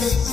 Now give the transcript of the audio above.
Let's go.